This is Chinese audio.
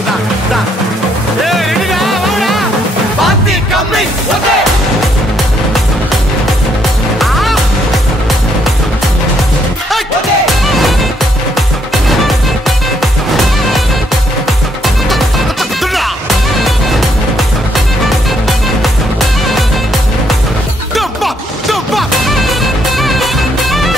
对吧